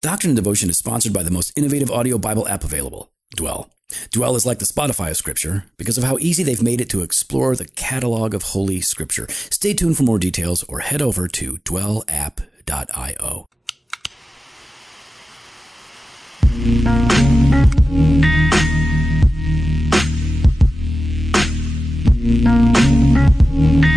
Doctrine and Devotion is sponsored by the most innovative audio Bible app available, Dwell. Dwell is like the Spotify of Scripture because of how easy they've made it to explore the catalog of Holy Scripture. Stay tuned for more details or head over to dwellapp.io.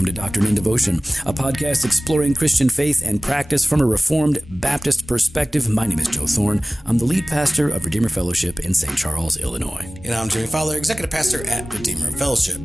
Welcome to Doctrine and Devotion, a podcast exploring Christian faith and practice from a Reformed Baptist perspective. My name is Joe Thorn. I'm the lead pastor of Redeemer Fellowship in St. Charles, Illinois. And I'm Jimmy Fowler, executive pastor at Redeemer Fellowship.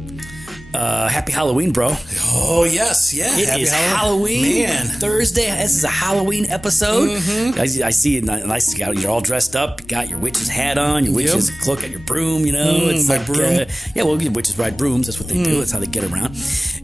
Uh, happy Halloween, bro. Oh yes, yeah. It happy is Halloween. man. Thursday. This is a Halloween episode. I, I see it. and I see you're all dressed up. You got your witch's hat on, your witch's cloak, got your broom. You know, Mm, my broom. uh, yeah, well, witches ride brooms. That's what they do. That's how they get around.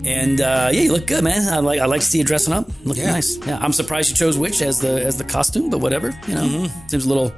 And uh, yeah, you look good, man. I like. I like to see you dressing up. Looking Yeah. nice. Yeah, I'm surprised you chose witch as the as the costume, but whatever. You know, Mm-hmm. seems a little.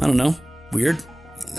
I don't know. Weird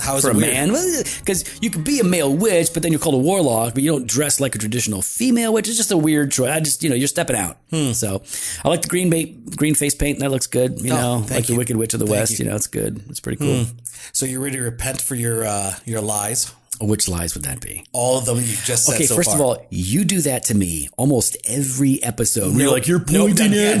How is for it a weird? man. Because you could be a male witch, but then you're called a warlock, but you don't dress like a traditional female witch. It's just a weird choice. I just, you know, you're stepping out. So I like the green bait, green face paint. That looks good. You Hmm. Oh, know, like the. Wicked Witch of the Thank West. you. Hmm. You know, it's good. It's pretty cool. So you're ready to repent for your uh, your lies? Which lies would that be? All of them you've just said Okay, so first far. of all, you do that to me almost every episode. You're like, you're pointing done at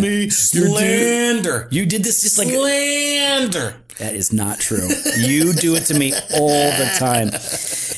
me. Slander. You did this just like Slander. That is not true. You do it to me all the time.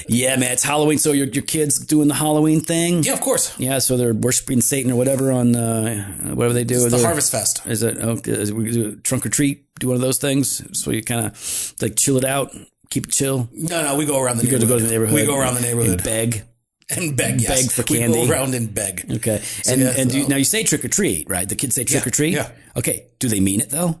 Yeah, man, it's Halloween, so your your kids doing the Halloween thing. Yeah, of course. Yeah, so they're worshiping Satan or whatever on uh, whatever they do. It's the They're- Harvest Fest. Is it? Oh, is it we do trunk or treat? Do one of those things so you kind of like chill it out, keep it chill. No, no, we go around the You neighborhood. go to the neighborhood. We go around the neighborhood and beg. and beg. Yes. beg for candy. We go around and beg. Okay, and yeah, and do you, now you say trick or treat, right? The kids say trick Yeah, or treat. yeah. Okay, do they mean it though?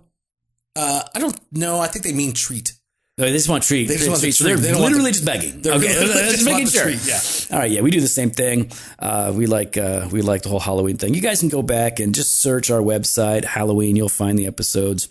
Uh, I don't know. I think they mean treat. No, they just want treat. They just want the So treat. They're They literally the- just begging. They're okay, just just making sure. treat, yeah. All right. Yeah, we do the same thing. Uh, we like uh, we like the whole Halloween thing. You guys can go back and just search our website Halloween. You'll find the episodes.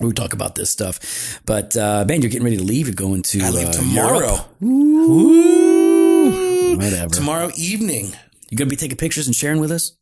We talk about this stuff, but uh, man, you're getting ready to leave. You're going to I leave uh, tomorrow. Europe. Whatever. Tomorrow evening, You're gonna be taking pictures and sharing with us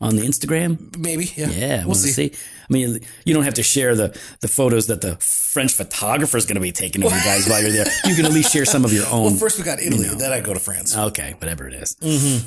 on the Instagram? maybe. Yeah. Yeah, we'll see. see. I mean, you don't have to share the, the photos that the French photographer is going to be taking of you guys while you're there. You can at least share some of your own. Well, first we got Italy, then I go to France. okay, whatever it is.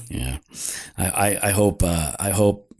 Yeah, I, I, I hope. Uh, I hope.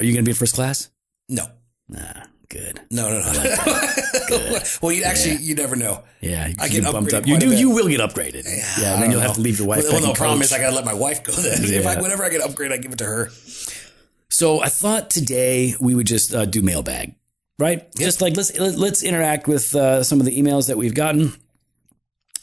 Are you going to be in first class? No, Nah, good. no, no, no. well, you actually, you never know. Yeah, I get bumped up. You do. You will get upgraded. Yeah, and then you'll have to leave your wife. Well, no in problem coach. is I gotta let my wife go then. If I, whenever I get upgrade, I give it to her. So I thought today we would just uh, do mailbag, right? Just like let's let's interact with uh, some of the emails that we've gotten.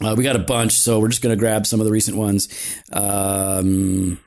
Uh, we got a bunch, so we're just going to grab some of the recent ones. Um,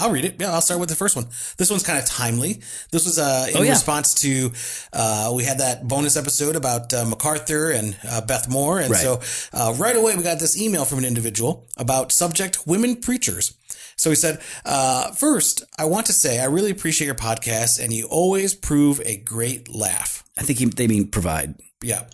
I'll read it. Yeah, I'll start with the first one. This one's kind of timely. This was uh, in Oh, yeah. response to uh, we had that bonus episode about uh, MacArthur and uh, Beth Moore, and Right. so uh, right away we got this email from an individual about subject women preachers. So he said, uh, first, I want to say I really appreciate your podcast, and you always prove a great laugh. I think he, they mean provide. Yeah.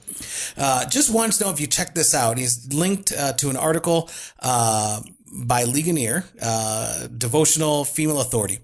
Uh, just wanted to know if you checked this out. He's linked uh, to an article uh, by Ligonier, uh, Devotional Female Authority.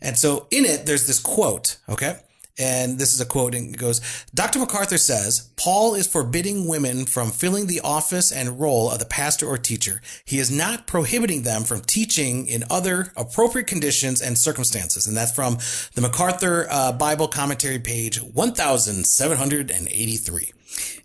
And so in it, there's this quote, okay? And this is a quote, and it goes Dr. MacArthur says, Paul is forbidding women from filling the office and role of the pastor or teacher. He is not prohibiting them from teaching in other appropriate conditions and circumstances. And that's from the MacArthur uh, Bible Commentary, page 1783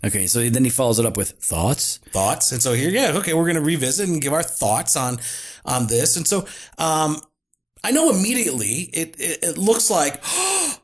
Okay, so then he follows it up with thoughts. thoughts. And so here, yeah, okay, we're going to revisit and give our thoughts on on this. And so, um, I know immediately it it, it looks like. Oh,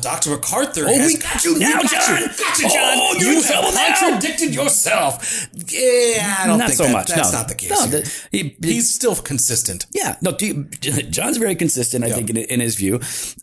Dr. MacArthur. Oh, has- we got you now, got you. John. Got you, John. Oh, you trouble have now. contradicted yourself. Yeah, I don't Not think so that- much. That's no. not the case. No, the- he- He's still consistent. Yeah, no, do you- John's very consistent, I think, in, in his view.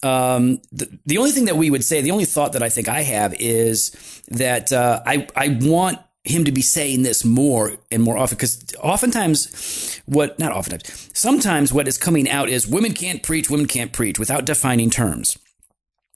Um, the, the only thing that we would say, the only thought that I think I have is that uh, I, I want him to be saying this more and more often because oftentimes what not oftentimes sometimes what is coming out is women can't preach women can't preach without defining terms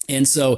and so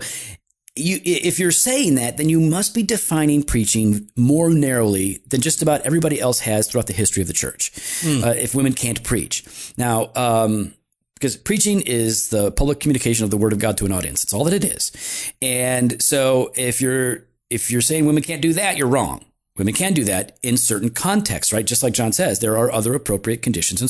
you, if you're saying that, then you must be defining preaching more narrowly than just about everybody else has throughout the history of the church. Uh, if women can't preach, now um, because preaching is the public communication of the word of God to an audience. That's all that it is. And so if you're if you're saying women can't do that, you're wrong. Women can do that in certain contexts, right? Just like John says, there are other appropriate conditions and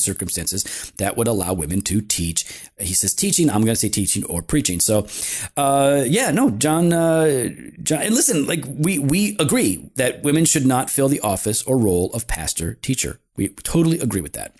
circumstances that would allow women to teach. He says teaching. I'm going to say teaching or preaching. So, uh, yeah, no, John, uh, John, and listen, like we we agree that women should not fill the office or role of pastor teacher. We totally agree with that.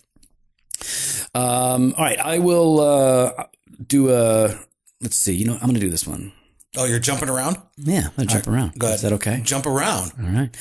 Um, all right, I will uh, do a. Let's see. You know, I'm going to do this one. Oh, you're jumping around? Yeah, to jump around. Go ahead. Is that okay? Jump around. All right.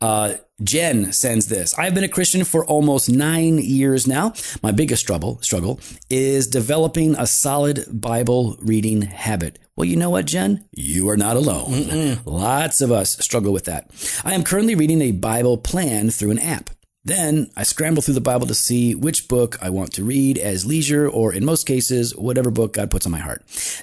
Uh, Jen sends this. I've been a Christian for almost nine years now. My biggest struggle, struggle is developing a solid Bible reading habit. Well, you know what, Jen? You are not alone. Mm-mm. Lots of us struggle with that. I am currently reading a Bible plan through an app. Then I scramble through the Bible to see which book I want to read as leisure, or in most cases, whatever book God puts on my heart.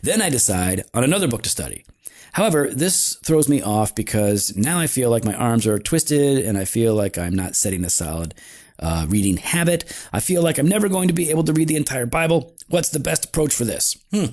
Then I decide on another book to study. However, this throws me off because now I feel like my arms are twisted and I feel like I'm not setting a solid uh, reading habit. I feel like I'm never going to be able to read the entire Bible. What's the best approach for this? Hmm.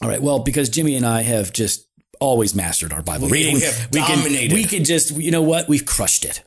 All right. Well, because Jimmy and I have just always mastered our Bible We- reading. we have can, dominated. we could just, you know what? We've crushed it.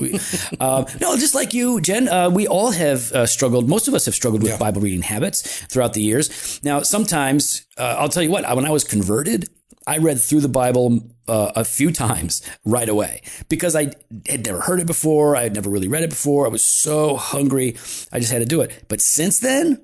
we, um, no, just like you, Jen, uh, we all have uh, struggled. Most of us have struggled with Yeah. Bible reading habits throughout the years. Now, sometimes, uh, I'll tell you what, when I was converted, I read through the Bible uh, a few times right away because I had never heard it before. I had never really read it before. I was so hungry. I just had to do it. But since then,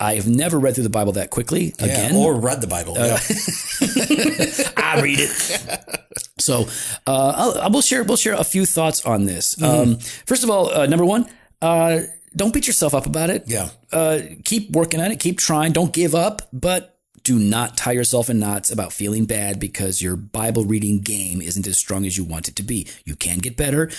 I have never read through the Bible that quickly Yeah, again. or read the Bible. Yeah. I read it. So uh, I'll, I will share. We'll share a few thoughts on this. Mm-hmm. Um, first of all, uh, number one, uh, don't beat yourself up about it. Yeah. Uh, keep working on it. Keep trying. Don't give up. But do not tie yourself in knots about feeling bad because your Bible reading game isn't as strong as you want it to be. You can get better.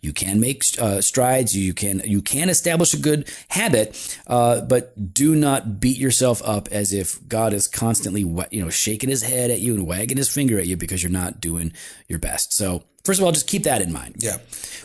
You can make uh, strides. You can you can establish a good habit, uh, but do not beat yourself up as if God is constantly you know shaking his head at you and wagging his finger at you because you're not doing your best. So first of all, just keep that in mind. Yeah.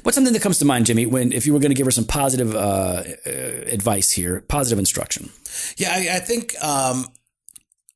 What's something that comes to mind, Jimmy, when if you were going to give her some positive uh, uh, advice here, positive instruction? Yeah, I, I think um,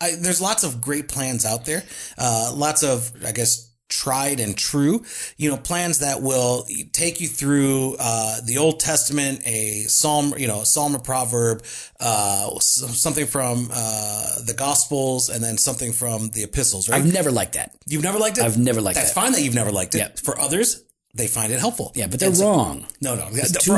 I, there's lots of great plans out there. Uh, lots of, I guess, tried and true, you know, plans that will take you through uh, the Old Testament, a psalm, you know, a psalm or proverb, uh, something from uh, the Gospels, and then something from the epistles. Right? I've never liked that. you've never liked it. I've never liked it. That's that. fine that you've never liked it. Yeah. For others. They find it helpful. Yeah, but they're so- wrong. no, no. too- For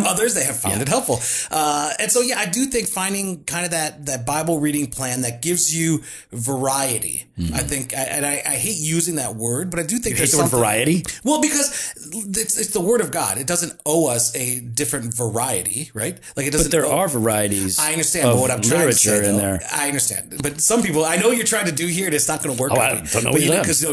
others, they have found it helpful. Uh, and so, yeah, I do think finding kind of that, that Bible reading plan that gives you variety. I think, I- and I, I hate using that word, but I do think Hate there's the word variety. Well, because it's, it's the word of God. It doesn't owe us a different variety, right? Like it doesn't. But there owe- are varieties. I understand, of but what I'm trying to say, in though- there. I understand. But some people, I know you're trying to do here, and it's not going to work. Oh. I don't know But you you know, am. because no,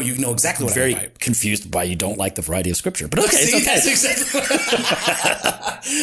you know exactly what Very I mean. confused by you don't like the variety of scripture, but okay, See, it's okay. exactly.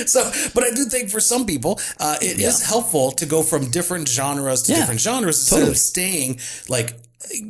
so, but I do think for some people, uh, it is Yeah. helpful to go from different genres to Yeah, different genres instead totally. of staying like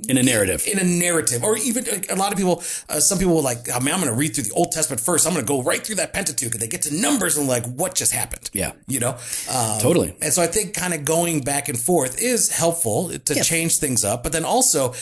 In a narrative. in a narrative, or even like, a lot of people. Uh, some people will like, I mean, I'm going to read through the Old Testament first. I'm going to go right through that Pentateuch, and they get to Numbers and like, what just happened? Yeah. you know, um, Totally. And so I think kind of going back and forth is helpful to change things up, but then also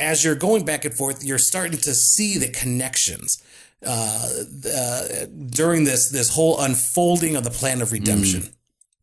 as you're going back and forth, you're starting to see the connections uh, uh, during this this whole unfolding of the plan of redemption.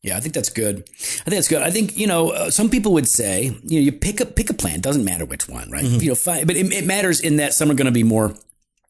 Yeah, I think that's good. I think that's good. I think you know uh, some people would say you know you pick a pick a plan. Doesn't matter which one, right? Mm-hmm. You know, fi- but it, it matters in that some are going to be more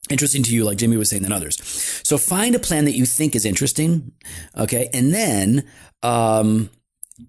interesting to you, like Jimmy was saying, than others. So find a plan that you think is interesting, okay, and then um,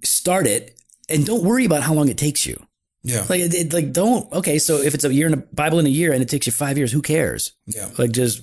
start it, and don't worry about how long it takes you. Yeah, Like, it, it- like don't. Okay, so if it's a year in a Bible in a year and it takes you five years, who cares? Yeah. like just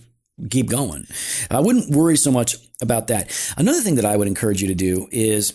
keep going. I wouldn't worry so much about that. Another thing that I would encourage you to do is,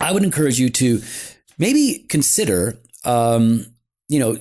I would encourage you to maybe consider, um, you know,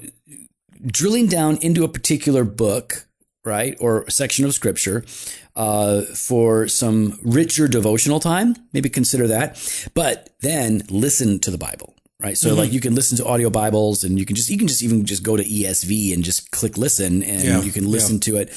drilling down into a particular book, right, or section of scripture. Uh, for some richer devotional time, maybe consider that. But then listen to the Bible right? So like you can listen to audio Bibles and you can just you can just even just go to ESV and just click listen and Yeah, you can listen to it.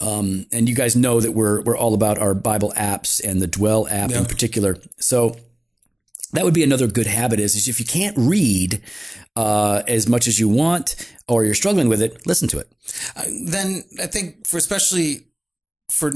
Um, and you guys know that we're we're all about our Bible apps and the Dwell app in particular. So that would be another good habit is, is if you can't read uh, as much as you want or you're struggling with it, listen to it. Uh, then I think for especially for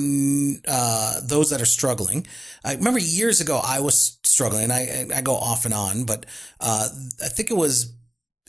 uh, those that are struggling, I remember years ago I was struggling. And I I go off and on, but uh, I think it was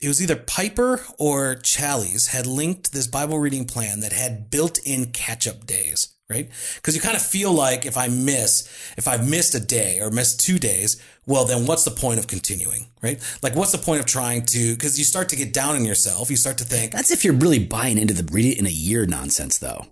it was either Piper or Challies had linked this Bible reading plan that had built-in catch-up days right? Because you kind of feel like if I miss, if I've missed a day or missed two days, well, then what's the point of continuing, right? Like, what's the point of trying to, because you start to get down on yourself. You start to think. That's if you're really buying into the read it in a year nonsense, though.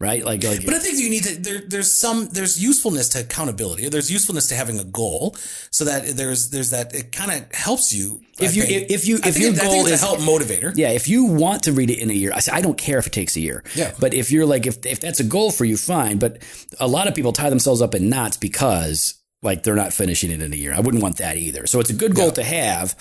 Right, like, like, but I think you need to. There, there's some. There's usefulness to accountability. There's usefulness to having a goal, so that there's there's that. It kind of helps you. If I you think. if you I if think your it- I goal is a help motivator. Yeah, if you want to read it in a year, I say I don't care if it takes a year. Yeah. But if you're like if if that's a goal for you, fine. But a lot of people tie themselves up in knots because like they're not finishing it in a year. I wouldn't want that either. So it's a good goal to have,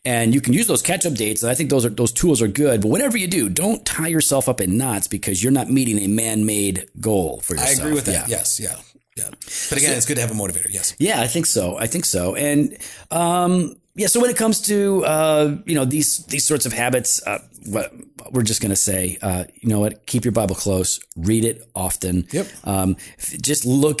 and you can use those catch up dates. And I think those are those tools are good. But whatever you do, don't tie yourself up in knots because you're not meeting a man made goal for yourself. I agree with that. Yeah. Yes, yeah, yeah. But again, it's good to have a motivator. Yes. Yeah, I think so. I think so. And um, yeah, so when it comes to uh, you know these these sorts of habits, uh, what we're just going to say, uh, you know what? Keep your Bible close. Read it often. Yep. Um, just look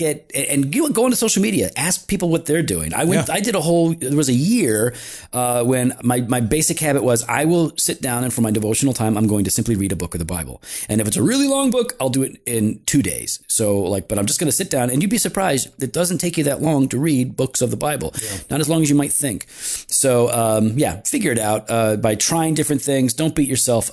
at and go go onto social media. Ask people what they're doing. I went. Yeah. I did a whole. There was a year uh, when my my basic habit was I will sit down and for my devotional time I'm going to simply read a book of the Bible. And if it's a really long book, I'll do it in two days. So like, but I'm just going to sit down and you'd be surprised. It doesn't take you that long to read books of the Bible. Not as long as you might think. So um, yeah, figure it out uh, by trying different things. Don't beat yourself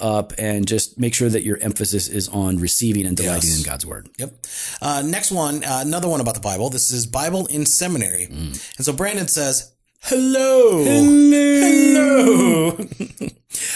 up and just make sure that your emphasis is on receiving and delighting Yes. in God's word. Yep. Uh, next one, uh, another one about the Bible. This is Bible in Seminary. And so Brandon says, Hello. Hello.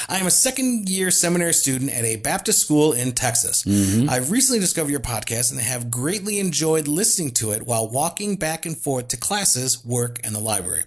I am a second year seminary student at a Baptist school in Texas. I've recently discovered your podcast and have greatly enjoyed listening to it while walking back and forth to classes, work, and the library.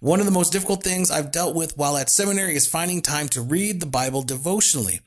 One of the most difficult things I've dealt with while at seminary is finding time to read the Bible devotionally.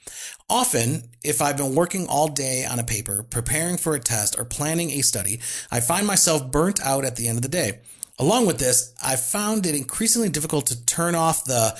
Often, if I've been working all day on a paper, preparing for a test, or planning a study, I find myself burnt out at the end of the day. Along with this, I've found it increasingly difficult to turn off the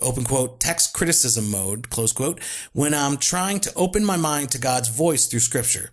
open quote text criticism mode close quote when I'm trying to open my mind to God's voice through scripture.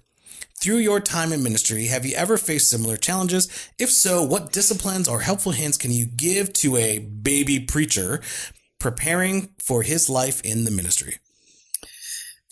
Through your time in ministry, have you ever faced similar challenges? If so, what disciplines or helpful hints can you give to a baby preacher preparing for his life in the ministry?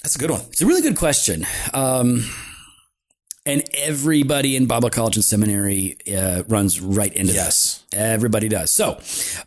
That's a good one. It's a really good question. Um, and everybody in Bible college and seminary uh, runs right into Yes. this. Everybody does. So,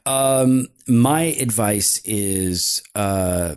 um, my advice is uh,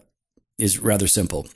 is rather simple.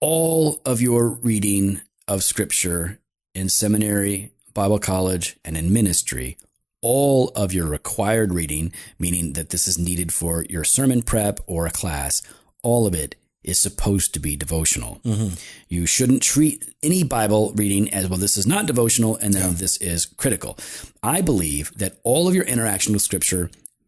All of your reading of Scripture in seminary, Bible college, and in ministry, all of your required reading, meaning that this is needed for your sermon prep or a class, all of it is supposed to be devotional. Mm-hmm. You shouldn't treat any Bible reading as well, this is not devotional and then this is critical. I believe that all of your interaction with Scripture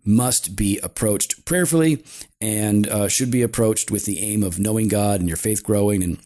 must be approached prayerfully and uh, should be approached with the aim of knowing God and your faith growing and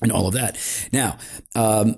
and all of that. Now, um,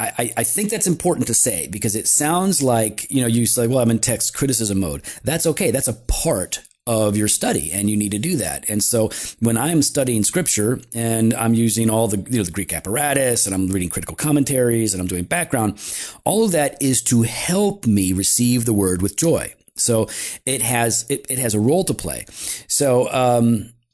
I, I- think that's important to say because it sounds like, you know, you say, well, I'm in text criticism mode. That's okay. That's a part of your study and you need to do that. And so when I'm studying scripture and I'm using all the, you know, the Greek apparatus and I'm reading critical commentaries and I'm doing background, all of that is to help me receive the word with joy. So it has, it, it has a role to play. So, um,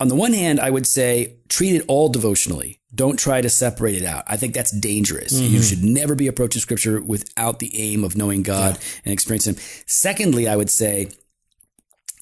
on the one hand, I would say treat it all devotionally. Don't try to separate it out. I think that's dangerous. You should never be approaching scripture without the aim of knowing God and experiencing Him. Secondly, I would say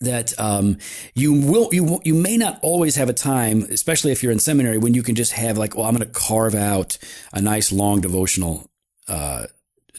that um, you will you you may not always have a time, especially if you're in seminary, when you can just have like, well, I'm going to carve out a nice long devotional uh,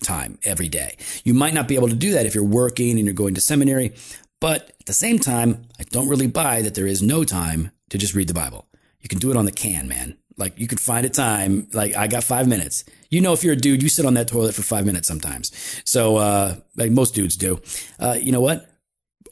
time every day. You might not be able to do that if you're working and you're going to seminary, but at the same time, I don't really buy that there is no time to just read the Bible. You can do it on the can, man. Like you could find a time, like I got five minutes. You know, if you're a dude, you sit on that toilet for five minutes sometimes. So, uh, like most dudes do. Uh, you know what?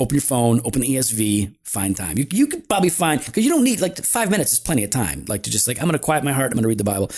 Open your phone, open the ESV, find time. You, you could probably find, because you don't need, like, five minutes is plenty of time. Like, to just, like, I'm going to quiet my heart, I'm going to read the Bible.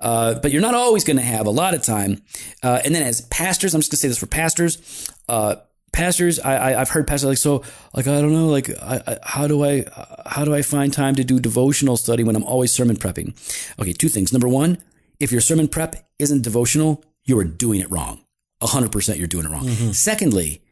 Uh, but you're not always going to have a lot of time. Uh, and then as pastors, I'm just going to say this for pastors, uh, pastors I, I have heard pastors like so like i don't know like I, I, how do i how do i find time to do devotional study when i'm always sermon prepping okay two things number one if your sermon prep isn't devotional you are doing it wrong 100% you're doing it wrong mm-hmm. secondly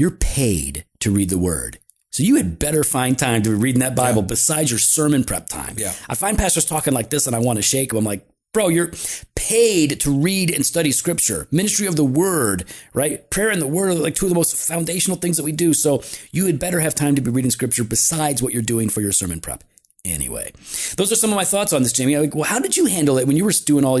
you're paid to read the word so you had better find time to be reading that bible yeah. besides your sermon prep time yeah i find pastors talking like this and i want to shake them i'm like Bro, you're paid to read and study scripture. Ministry of the word, right? Prayer and the word are like two of the most foundational things that we do. So you had better have time to be reading scripture besides what you're doing for your sermon prep. Anyway, those are some of my thoughts on this, Jamie. Like, well, how did you handle it when you were doing all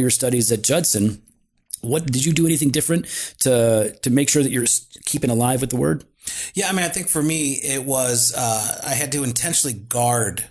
your studies at Judson? What did you do anything different to to make sure that you're keeping alive with the word? Yeah, I mean, I think for me, it was uh, I had to intentionally guard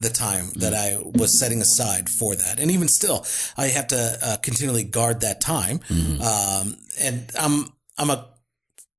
the time that I was setting aside for that. And even still, I have to uh, continually guard that time. Mm-hmm. Um, and I'm, I'm a,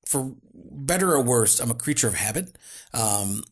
for better or worse, I'm a creature of habit. Um,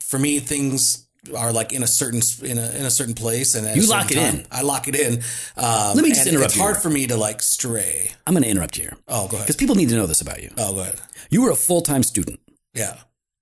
for me, things are like in a certain in a in a certain place, and you lock it time, in. I lock it in. Um, Let me just interrupt. It's hard for me to like stray. I'm going to interrupt you here. Oh, go ahead. Because people need to know this about you. Oh, go ahead. You were a full time student. Yeah.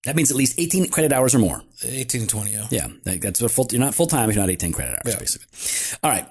That means at least 18 credit hours or more. 18 to 20, yeah. Yeah. That's what full, you're not full time if you're not 18 credit hours, yeah. basically. All right.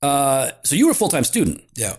Uh, so you were a full time student. Yeah.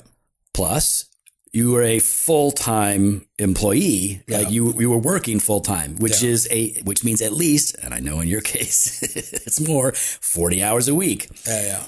Plus, you were a full time employee. Yeah. Like you, you were working full time, which yeah. is a, which means at least, and I know in your case, it's more, 40 hours a week. Yeah. Yeah.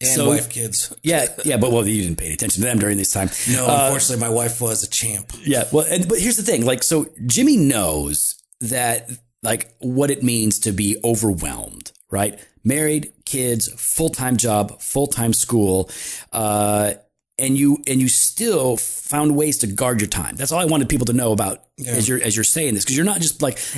And so, wife, kids. Yeah, yeah, but well, you didn't pay attention to them during this time. No, uh, unfortunately, my wife was a champ. Yeah, well, and, but here's the thing: like, so Jimmy knows that, like, what it means to be overwhelmed, right? Married, kids, full time job, full time school, uh, and you and you still found ways to guard your time. That's all I wanted people to know about yeah. as you're as you're saying this because you're not just like,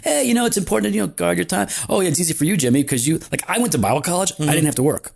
hey, you know, it's important to you know guard your time. Oh yeah, it's easy for you, Jimmy, because you like I went to Bible college. Mm-hmm. I didn't have to work.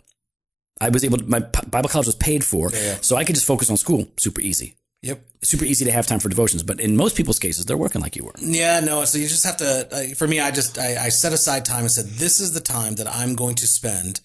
I was able to, my Bible college was paid for. Yeah, yeah. So I could just focus on school. Super easy. Yep. Super easy to have time for devotions. But in most people's cases, they're working like you were. Yeah, no. So you just have to, uh, for me, I just, I, I, set aside time and said, this is the time that I'm going to spend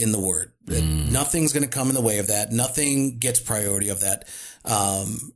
in the word. Mm. Nothing's going to come in the way of that. Nothing gets priority of that. Um,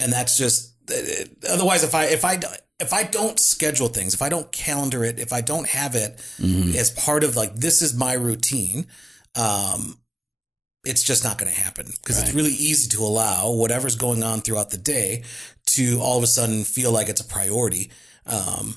and that's just, uh, otherwise, if I, if I, if I don't schedule things, if I don't calendar it, if I don't have it mm-hmm. as part of like, this is my routine, um, it's just not going to happen because right. it's really easy to allow whatever's going on throughout the day to all of a sudden feel like it's a priority. Um,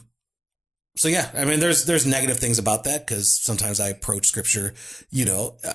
so yeah, I mean, there's there's negative things about that because sometimes I approach scripture, you know, uh,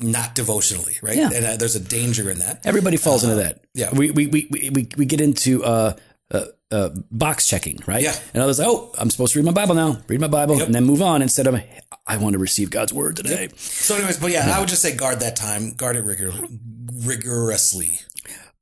not devotionally, right? Yeah. And uh, there's a danger in that. Everybody falls uh, into that. Yeah, we we we we, we get into uh, uh, uh, box checking, right? Yeah. And others, oh, I'm supposed to read my Bible now, read my Bible, yep. and then move on instead of, I want to receive God's word today. Yep. So, anyways, but yeah, yeah, I would just say guard that time, guard it rigor- rigorously.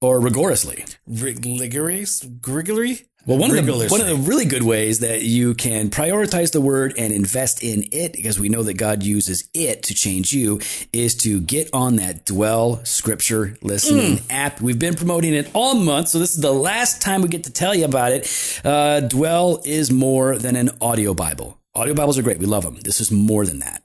Or rigorously. Rig- rigorous? Grigory? Well, one of, the, one of the really good ways that you can prioritize the word and invest in it, because we know that God uses it to change you, is to get on that Dwell Scripture Listening mm. app. We've been promoting it all month, so this is the last time we get to tell you about it. Uh, Dwell is more than an audio Bible. Audio Bibles are great. We love them. This is more than that.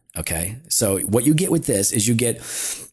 Okay. So what you get with this is you get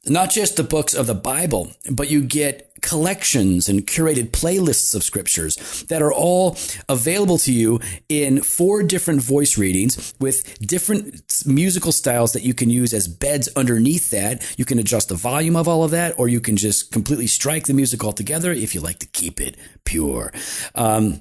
not just the books of the Bible, but you get collections and curated playlists of scriptures that are all available to you in four different voice readings with different musical styles that you can use as beds underneath that. You can adjust the volume of all of that, or you can just completely strike the music altogether if you like to keep it pure. Um,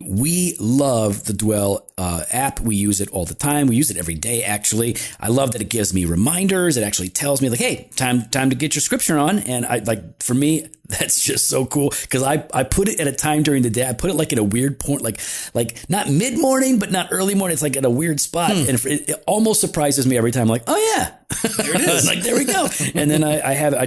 we love the Dwell uh, app. We use it all the time. We use it every day. Actually, I love that it gives me reminders. It actually tells me like, "Hey, time time to get your scripture on." And I like for me, that's just so cool because I I put it at a time during the day. I put it like at a weird point, like like not mid morning, but not early morning. It's like at a weird spot, hmm. and it, it, almost surprises me every time. I'm like, oh yeah, there it is. like there we go. and then I, I have I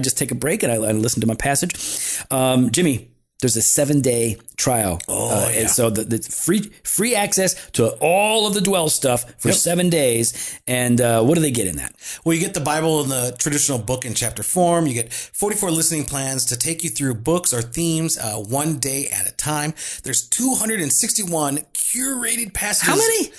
just take a break and I, I listen to my passage. Um, Jimmy there's a seven day trial. Oh, Uh, yeah. And so the, the free free access to all of the dwell stuff for seven days. And uh, what do they get in that? Well, you get the Bible in the traditional book and chapter form. You get 44 listening plans to take you through books or themes uh, one day at a time. There's 261 curated passages. How many?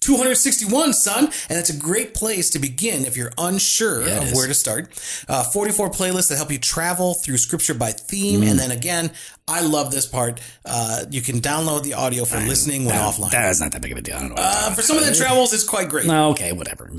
261, son. And that's a great place to begin if you're unsure Yeah, of where to start. Uh, 44 playlists that help you travel through scripture by theme. Mm. And then again, I love this part. Uh, you can download the audio for listening when offline. That's not that big of a deal. I don't know. Uh, for someone that travels, it's quite great. No, okay, whatever.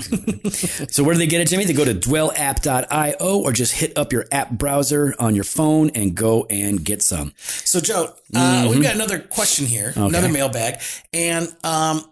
so where do they get it, Jimmy? They go to dwellapp.io or just hit up your app browser on your phone and go and get some. So, Joe, uh, we've got another question here, another mailbag, and um,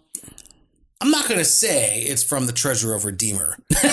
I'm not going to say it's from the Treasure of Redeemer.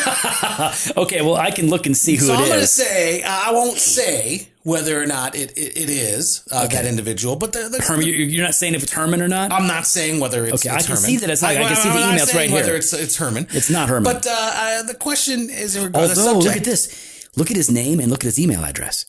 Okay, well, I can look and see who so it I'm going to say I won't say whether or not it it, it is uh, that individual, but the, the, Herman, you- you're not saying if it's Herman or not? I'm not saying whether it's Okay, I can Herman. see that it's not- I can see the I'm emails right Whether here. it's it's Herman, It's not Herman. But uh, uh, the question is in regard to the Although, subject. look at this. Look at his name and look at his email address.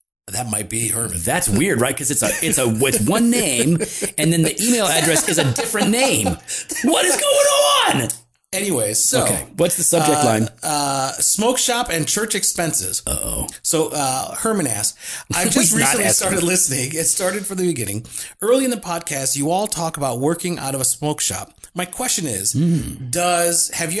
That might be Herman. That's weird, right? Because it's a it's a it's one name, and then the email address is a different name. What is going on? Anyways, so Okay, what's the subject line? uh, smoke shop and church expenses. Uh oh. So uh, Herman asked, "I've just recently started listening. It started from the beginning. Early in the podcast, you all talk about working out of a smoke shop. My question is, Hmm. does have you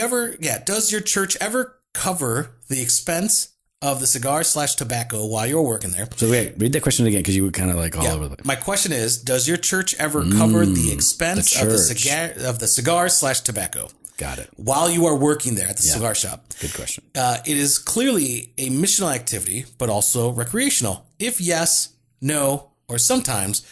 ever? Yeah, does your church ever cover the expense of the cigar slash tobacco while you're working there? So wait, read that question again because you were kind of like all over the place. My question is, does your church ever cover the expense Hmm, the of the cigar of the cigar slash tobacco Got it. while you are working there at the cigar shop? Good question. Uh, it is clearly a missional activity, but also recreational. If yes, no, or sometimes.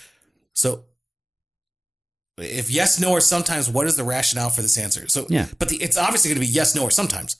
So, if yes, no, or sometimes, what is the rationale for this answer? So, Yeah. but the, it's obviously going to be yes, no, or sometimes.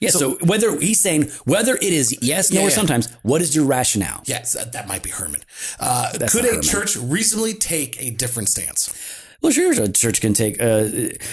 Yeah. So, whether he's saying whether it is yes, no, Yeah, or yeah. sometimes, what is your rationale? Yes, that, that might be Herman. Uh, could a Herman. church reasonably take a different stance? Well, sure, a church can take. Uh,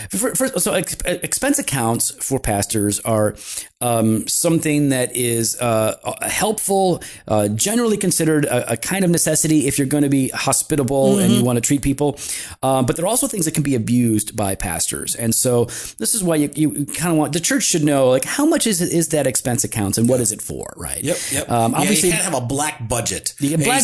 for- so ex- expense accounts for pastors are um, something that is uh, helpful, uh, generally considered a, a kind of necessity if you're going to be hospitable and you want to treat people. Um, but there are also things that can be abused by pastors, and so this is why you, you kind of want the church should know like how much is is that expense accounts and what is it for, right? Um, yeah, obviously, you can't have a black budget. you A black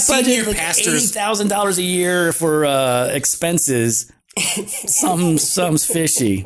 budget, like eighty pastors. thousand dollars a year for uh, expenses. Some some's fishy,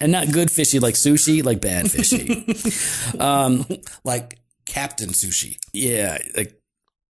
and not good fishy like sushi, like bad fishy. like Captain Sushi. yeah, like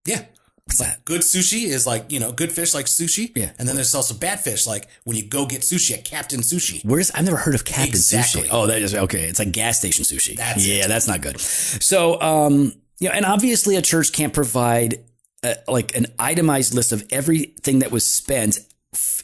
Yeah. what's that? Good sushi is like, you know, good fish like sushi. Yeah. And then there's also bad fish like when you go get sushi at Captain Sushi. Where's I've never heard of Captain Exactly. Sushi. Oh, that is okay. It's like gas station sushi. That's yeah, that's not good. So, um, yeah, and obviously a church can't provide uh, like an itemized list of everything that was spent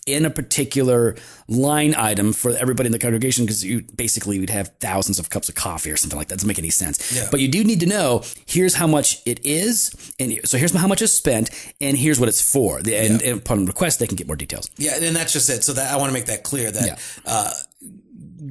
in a particular line item for everybody in the congregation because you basically would have thousands of cups of coffee or something like that. Doesn't make any sense. Yeah. But you do need to know here's how much it is, and so here's how much is spent, and here's what it's for. And, and upon request, they can get more details. Yeah, and that's just it. So that I want to make that clear that Yeah. uh,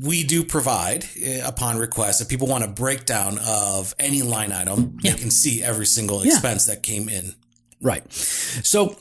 we do provide uh, upon request if people want a breakdown of any line item, they can see every single expense that came in. Right. So,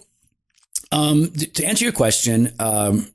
um, th- to answer your question, um,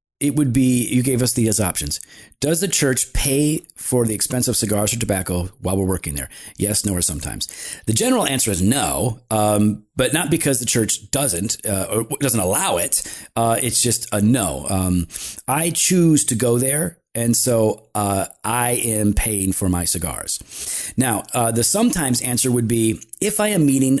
it would be you gave us these options. Does the church pay for the expense of cigars or tobacco while we're working there? Yes, no, or sometimes. The general answer is no, um, but not because the church doesn't uh, or doesn't allow it. Uh, it's just a no. Um, I choose to go there. And so uh, I am paying for my cigars. Now, uh, the sometimes answer would be if I am meeting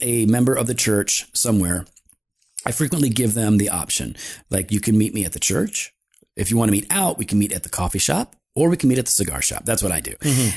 a member of the church somewhere, I frequently give them the option. Like, you can meet me at the church. If you want to meet out, we can meet at the coffee shop or we can meet at the cigar shop. That's what I do.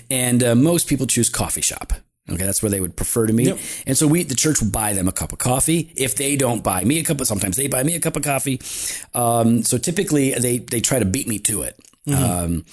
And uh, most people choose coffee shop. Okay, that's where they would prefer to meet. And so we, the church will buy them a cup of coffee. If they don't buy me a cup of, sometimes they buy me a cup of coffee. Um, so typically they, they try to beat me to it. Um,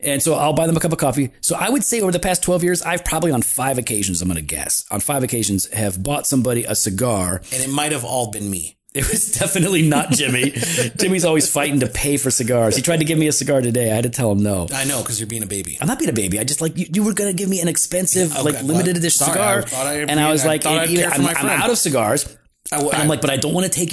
and so I'll buy them a cup of coffee. So I would say over the past 12 years, I've probably on five occasions, I'm going to guess, on five occasions have bought somebody a cigar And it might have all been me. it was definitely not Jimmy. Jimmy's always fighting to pay for cigars. He tried to give me a cigar today. I had to tell him no. I know because you're being a baby. I'm not being a baby. I just like you, you were going to give me an expensive, Okay, like well, limited edition sorry, cigar, I I- and I was I like, thought I'd either care for I'm, I'm out of cigars. I, I, I'm like, but I don't want to take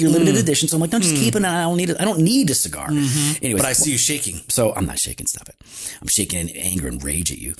your limited edition. So I'm like, no, just keep it. I don't need it. I don't need a cigar. Anyways, but I see you shaking. so I'm not shaking. Stop it. I'm shaking in anger and rage at you.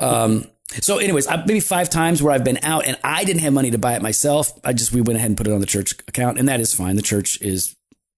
um, so, anyways, I, maybe five times where I've been out and I didn't have money to buy it myself. I just we went ahead and put it on the church account, and that is fine. The church is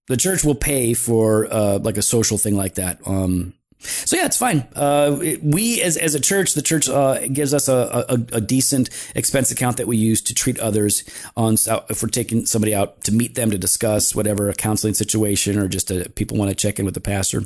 the church will pay for uh, like a social thing like that. Um, so yeah, it's fine. Uh, we as as a church, the church uh, gives us a, a, a decent expense account that we use to treat others on so if we're taking somebody out to meet them to discuss whatever a counseling situation or just a, people want to check in with the pastor.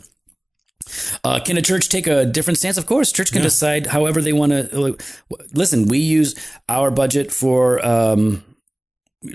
Uh, can a church take a different stance? Of course, church can decide however they want to. Listen, we use our budget for. Um,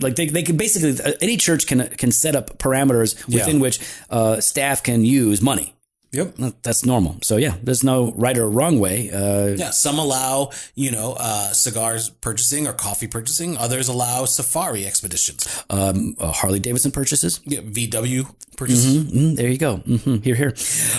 like they, they can basically any church can can set up parameters within Yeah. which uh, staff can use money. Yep. That's normal. So yeah, there's no right or wrong way. Uh, Yeah, some allow, you know, uh, cigars purchasing or coffee purchasing. Others allow safari expeditions. um, uh, Harley Davidson purchases. Yeah, VW purchases. Mm, there you go. hmm Here, here.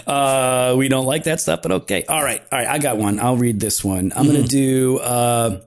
Uh, we don't like that stuff, but okay. All right, all right. I got one. I'll read this one. I'm gonna do. Uh,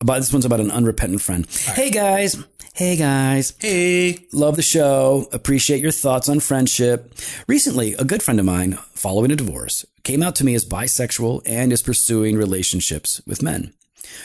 about this one's about an unrepentant friend. Hey guys. Hey guys. Hey, Love the show. Appreciate your thoughts on friendship. Recently, a good friend of mine, following a divorce, came out to me as bisexual and is pursuing relationships with men.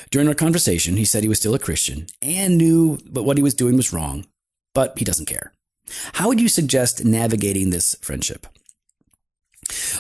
During our conversation, he said he was still a Christian and knew but what he was doing was wrong, but he doesn't care. How would you suggest navigating this friendship?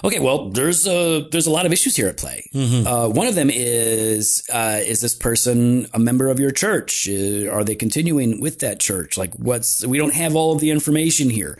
Okay, well, there's a there's a lot of issues here at play. Uh, one of them is uh, is this person a member of your church? Uh, are they continuing with that church? Like, what's we don't have all of the information here.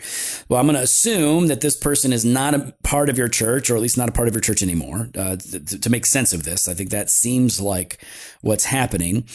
Well, I'm going to assume that this person is not a part of your church, or at least not a part of your church anymore. Uh, to, to make sense of this, I think that seems like what's happening.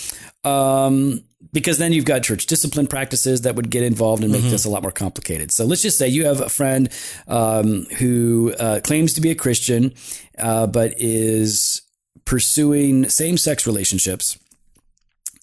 Um, because then you've got church discipline practices that would get involved and make this a lot more complicated. So let's just say you have a friend um, who uh, claims to be a Christian, uh, but is pursuing same sex relationships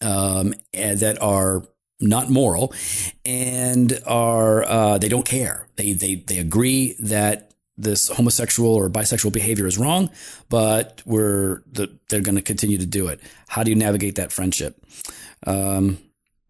um, and that are not moral and are uh, they don't care. They they they agree that this homosexual or bisexual behavior is wrong, but we're the, they're going to continue to do it. How do you navigate that friendship? Um,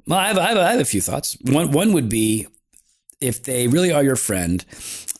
well, I have, I have, I have a few thoughts. One one would be if they really are your friend,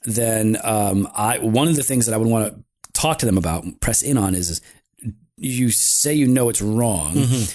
then um, I one of the things that I would want to talk to them about, press in on, is, is you say you know it's wrong,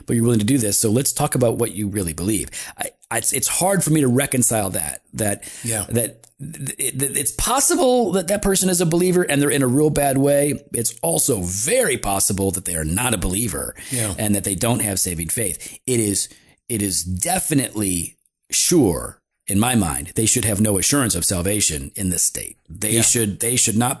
but you're willing to do this. So let's talk about what you really believe. I, it's, it's hard for me to reconcile that. That Yeah. that it's possible that that person is a believer and they're in a real bad way. It's also very possible that they are not a believer Yeah. and that they don't have saving faith. It is it is definitely sure in my mind they should have no assurance of salvation in this state. They should they should not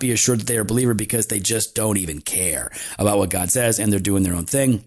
be assured that they are a believer because they just don't even care about what God says and they're doing their own thing.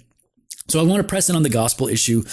So I want to press in on the gospel issue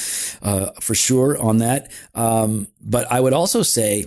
uh, for sure on that. Um, but I would also say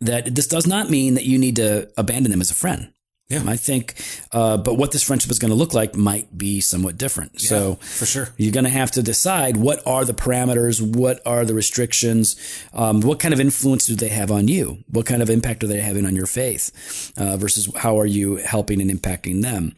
that this does not mean that you need to abandon them as a friend. Yeah. I think, uh, but what this friendship is going to look like might be somewhat different. Yeah, so for sure. you're going to have to decide what are the parameters, what are the restrictions, um, what kind of influence do they have on you, what kind of impact are they having on your faith, uh, versus how are you helping and impacting them.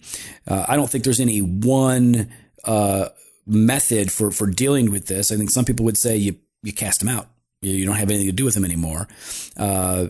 Uh, I don't think there's any one uh, method for for dealing with this. I think some people would say you you cast them out, you, you don't have anything to do with them anymore. Uh,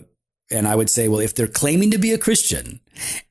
and I would say, well, if they're claiming to be a Christian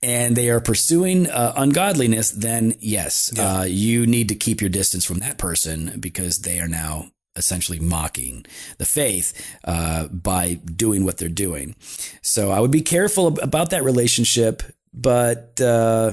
and they are pursuing uh, ungodliness, then yes, uh, you need to keep your distance from that person because they are now essentially mocking the faith uh, by doing what they're doing. So I would be careful ab- about that relationship, but uh,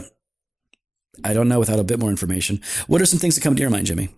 I don't know without a bit more information. What are some things that come to your mind, Jimmy?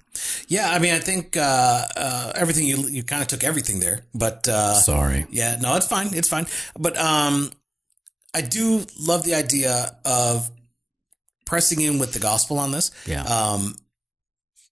Yeah, I mean, I think uh, uh, everything you you kind of took everything there, but uh, Sorry. yeah, no, it's fine, it's fine. But um, I do love the idea of pressing in with the gospel on this. Yeah. Um,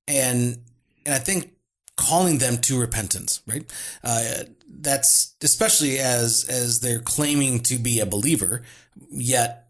and and I think calling them to repentance, right? Uh, that's especially as as they're claiming to be a believer, yet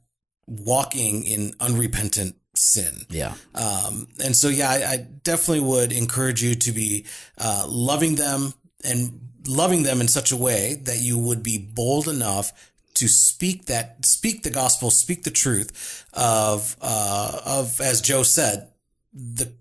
walking in unrepentant sin. Yeah. Um, and so, yeah, I, I definitely would encourage you to be uh, loving them and loving them in such a way that you would be bold enough to speak that, speak the gospel, speak the truth of, uh, of, as Joe said, the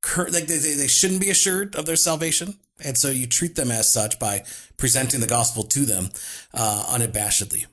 cur- like they, they shouldn't be assured of their salvation. And so you treat them as such by presenting the gospel to them uh, unabashedly.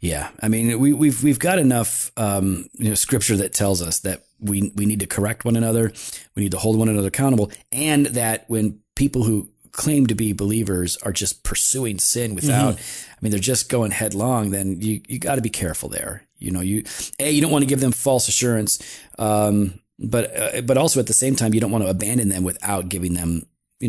Yeah, I mean, we, we've we've got enough um, you know scripture that tells us that we we need to correct one another, we need to hold one another accountable, and that when people who claim to be believers are just pursuing sin without, mm-hmm. I mean, they're just going headlong. Then you you got to be careful there. You know, you a you don't want to give them false assurance, um, but uh, but also at the same time you don't want to abandon them without giving them you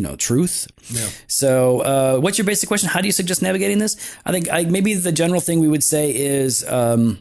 know truth. Yeah. So, uh, what's your basic question? How do you suggest navigating this? I think I, maybe the general thing we would say is um,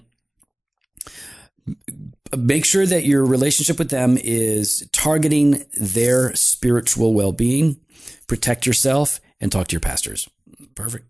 make sure that your relationship with them is targeting their spiritual well being. Protect yourself and talk to your pastors. Perfect.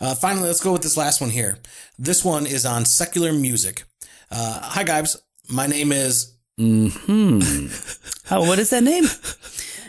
Uh, finally, let's go with this last one here. This one is on secular music. Uh, hi, guys. My name is. Hmm. How? What is that name?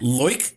Loic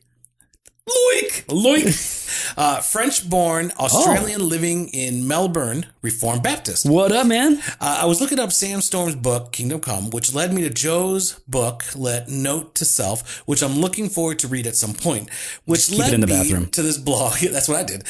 Loic. Loic. Uh, French born Australian oh. living in Melbourne, Reformed Baptist. What up, man? Uh, I was looking up Sam Storms' book, Kingdom Come, which led me to Joe's book, Let Note to Self, which I'm looking forward to read at some point. Which led in the me bathroom. to this blog. That's what I did.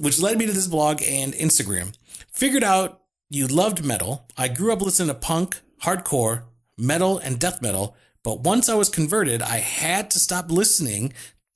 Which led me to this blog and Instagram. Figured out you loved metal. I grew up listening to punk, hardcore, metal, and death metal. But once I was converted, I had to stop listening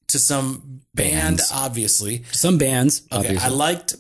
to some band, bands. obviously. Some bands. Okay, obviously. I liked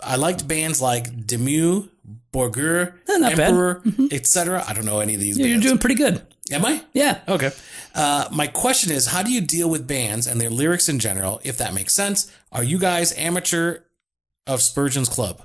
I liked bands like Dimmu, Borgir, eh, Emperor, mm-hmm. etc. I don't know any of these. Yeah, you're doing pretty good. Am I? Yeah. Okay. Uh, my question is, how do you deal with bands and their lyrics in general? If that makes sense, are you guys amateur of Spurgeon's Club?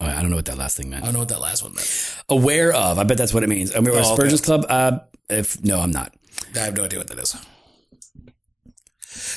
Oh, I don't know what that last thing meant. I don't know what that last one meant. Aware of. I bet that's what it means. I mean, oh, Spurgeon's okay. Club. Uh, if no, I'm not. I have no idea what that is.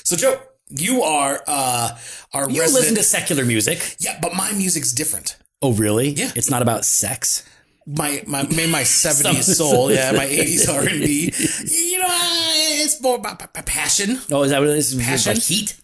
So, Joe, you are uh, our you resident. listen to secular music. Yeah, but my music's different. Oh, really? Yeah. It's not about sex. My my my seventies soul, yeah, my eighties R and B. You know, it's more about passion. Oh, is that what it is? Passion, like heat.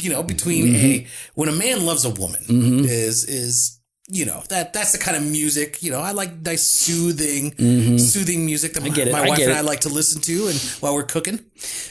You know, between mm-hmm. a when a man loves a woman mm-hmm. is is you know that that's the kind of music you know I like nice soothing mm-hmm. soothing music that my, my wife and. I like to listen to and while we're cooking.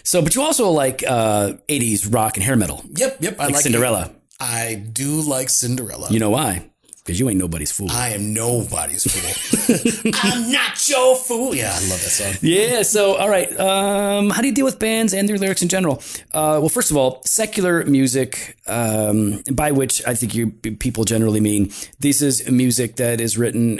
So, but you also like uh, '80s rock and hair metal. Yep, yep. I like, like Cinderella. It. I do like Cinderella. You know why? Because you ain't nobody's fool. I am nobody's fool. I'm not your fool. Yeah, I love that song. Yeah. So, all right. Um, how do you deal with bands and their lyrics in general? Uh, well, first of all, secular music, um, by which I think you people generally mean this is music that is written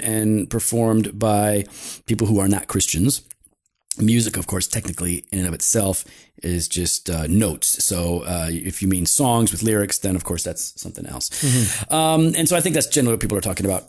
and performed by people who are not Christians. Music, of course, technically in and of itself is just uh, notes. So uh, if you mean songs with lyrics, then of course that's something else. Mm-hmm. Um, and so I think that's generally what people are talking about.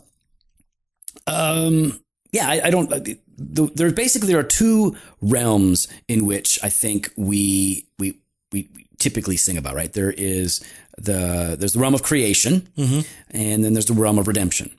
Um, yeah, I, I don't. Uh, the, there basically there are two realms in which I think we we we typically sing about. Right, there is the there's the realm of creation, mm-hmm. and then there's the realm of redemption.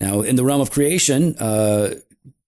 Now, in the realm of creation, uh,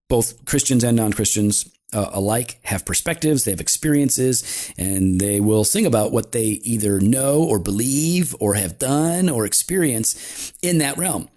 both Christians and non Christians uh, alike have perspectives, they have experiences, and they will sing about what they either know or believe or have done or experience in that realm.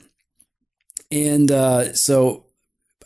And uh, so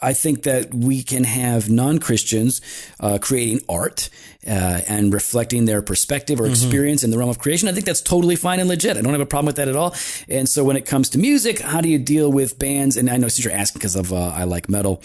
I think that we can have non Christians uh, creating art uh, and reflecting their perspective or mm-hmm. experience in the realm of creation. I think that's totally fine and legit. I don't have a problem with that at all. And so when it comes to music, how do you deal with bands? And I know since you're asking because of uh, I like metal.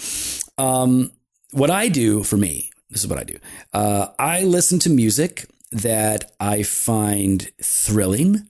Um, what I do for me, this is what I do. Uh, I listen to music that I find thrilling,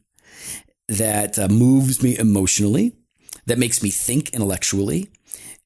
that uh, moves me emotionally, that makes me think intellectually,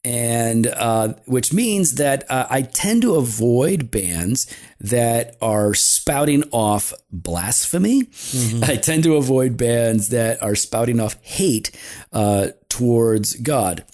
and uh, which means that uh, I tend to avoid bands that are spouting off blasphemy. Mm-hmm. I tend to avoid bands that are spouting off hate uh, towards God.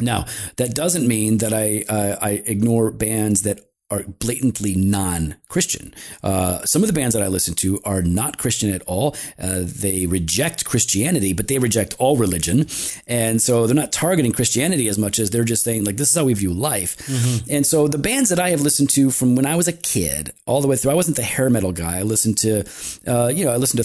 Now, that doesn't mean that I uh, I ignore bands that are blatantly non-Christian. Uh, some of the bands that I listen to are not Christian at all. Uh, they reject Christianity, but they reject all religion, and so they're not targeting Christianity as much as they're just saying like this is how we view life. Mm-hmm. And so the bands that I have listened to from when I was a kid all the way through, I wasn't the hair metal guy. I listened to, uh, you know, I listened to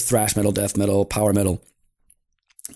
thrash metal, death metal, power metal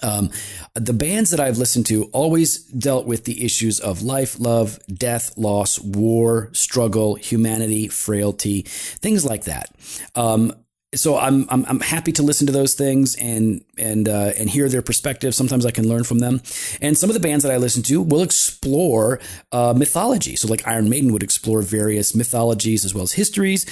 Um, the bands that I've listened to always dealt with the issues of life, love, death, loss, war, struggle, humanity, frailty, things like that. Um, so I'm, I'm I'm happy to listen to those things and and uh, and hear their perspective. Sometimes I can learn from them. And some of the bands that I listen to will explore uh, mythology. So like Iron Maiden would explore various mythologies as well as histories.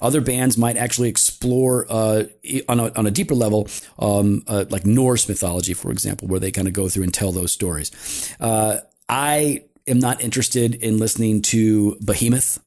Other bands might actually explore uh, on a on a deeper level, um, uh, like Norse mythology, for example, where they kind of go through and tell those stories. Uh, I am not interested in listening to Behemoth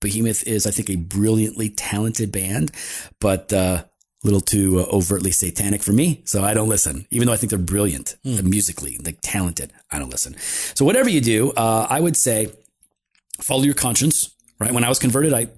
Behemoth is, I think, a brilliantly talented band, but uh, a little too uh, overtly satanic for me. So I don't listen, even though I think they're brilliant mm. musically, like talented. I don't listen. So whatever you do, uh, I would say follow your conscience. Right when I was converted, I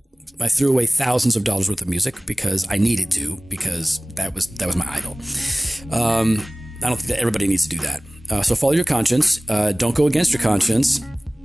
I threw away thousands of dollars worth of music because I needed to because that was that was my idol. Um, I don't think that everybody needs to do that. Uh, so follow your conscience. Uh, don't go against your conscience,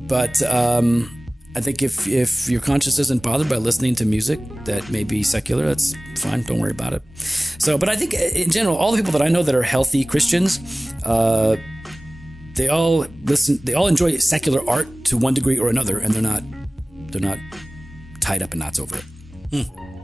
but um, I think if if your conscience isn't bothered by listening to music that may be secular, that's fine. Don't worry about it. So, but I think in general, all the people that I know that are healthy Christians, uh, they all listen. They all enjoy secular art to one degree or another, and they're not they're not tied up in knots over it. Hmm.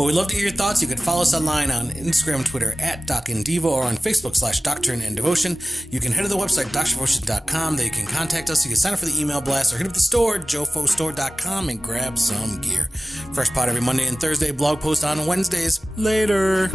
Well, we'd love to hear your thoughts. You can follow us online on Instagram, Twitter at Doc or on Facebook slash Doctrine and Devotion. You can head to the website, doctrinedevotion.com. There you can contact us. You can sign up for the email blast or hit up the store, jofostore.com, and grab some gear. Fresh pot every Monday and Thursday, blog post on Wednesdays. Later.